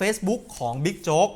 Facebook ของบิ๊กโจ๊ก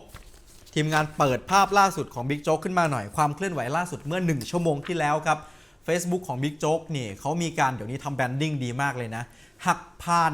ทีมงานเปิดภาพล่าสุดของบิ๊กโจ๊กขึ้นมาหน่อยความเคลื่อนไหวล่าสุดเมื่อ 1 ชั่วโมงที่แล้วครับ Facebook ของบิ๊กโจ๊กนี่เขามีการเดี๋ยวนี้ทำแบรนดิ้งดีมากเลยนะหักพาน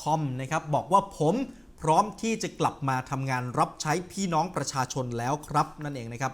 .com นะครับบอกว่าผมพร้อมที่จะกลับมาทำงานรับใช้พี่น้องประชาชนแล้วครับนั่นเองนะครับ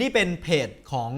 นี่เป็นเพจของ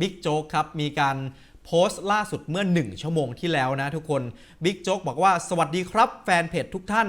บิ๊กโจ๊กครับมีการโพสต์ล่าสุดเมื่อ 1 ชั่วโมงที่แล้วนะทุกคนบิ๊กโจ๊กบอกว่าสวัสดีครับแฟนเพจทุกท่าน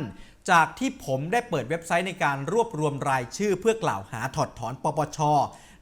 จากที่ผมได้เปิดเว็บไซต์ในการรวบรวมรายชื่อ เพื่อกล่าวหาถอดถอนปปช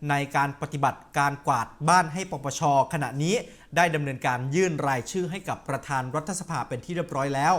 ในการปฏิบัติการกวาดบ้านให้ปปช ขณะนี้ได้ดำเนินการยื่นรายชื่อให้กับประธานรัฐสภาเป็นที่เรียบร้อยแล้ว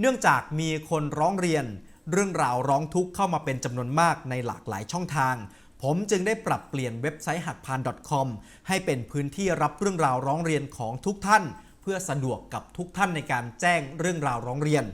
เนื่องจากมีคนร้องเรียน เรื่องราวร้องทุกข์เข้ามาเป็นจำนวนมากในหลากหลายช่องทางผมจึงได้ปรับเปลี่ยนเว็บไซต์หักพาน .com ให้เป็นพื้นที่รับเรื่องราวร้องเรียนของทุกท่าน เพื่อสะดวกกับทุกท่านในการแจ้งเรื่องราวร้องเรียน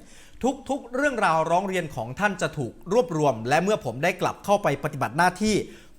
ทุกๆ เรื่องราวร้องเรียนของท่านจะถูกรวบรวม และเมื่อผมได้กลับเข้าไปปฏิบัติหน้าที่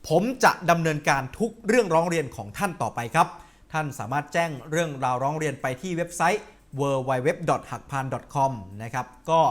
ผมจะดำเนินการทุกเรื่องร้องเรียนของท่านต่อไปครับ ท่านสามารถแจ้งเรื่องราวร้องเรียนไปที่เว็บไซต์ www.hakpan.com นะครับก็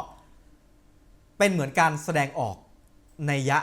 เป็นเหมือนการแสดงออกในยะ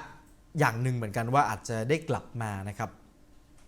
อย่างหนึ่งเหมือนกันว่าอาจจะได้กลับมานะครับ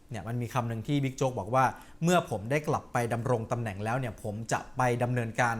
เนี่ยมันมีคำหนึ่งที่บิ๊กโจ๊กบอกว่า เมื่อผมได้กลับไปดำรงตำแหน่งแล้วเนี่ยผมจะไปดำเนินการ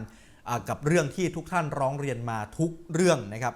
กับเรื่องที่ทุกท่านร้องเรียนมาทุกเรื่องนะครับ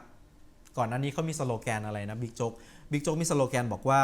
ก่อนหน้านี้เขามีสโลแกนอะไรนะบิ๊กโจ๊กบิ๊กโจ๊กมีสโลแกนบอกว่า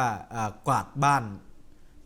กวาดบ้าน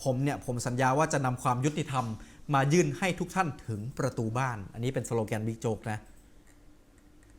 ผมเนี่ยผมสัญญาว่าจะนำความยุติธรรม มายื่นให้ทุกท่านถึงประตูบ้าน อันนี้เป็นสโลแกนบิ๊กโจ๊กนะ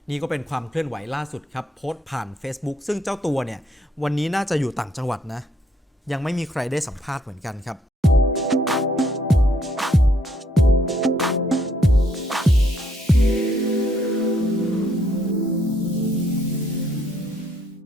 นี่ก็เป็นความเคลื่อนไหวล่าสุดครับโพสต์ผ่าน Facebook ซึ่งเจ้าตัวเนี่ยวันนี้น่าจะอยู่ต่างจังหวัดนะยังไม่มีใครได้สัมภาษณ์เหมือนกันครับ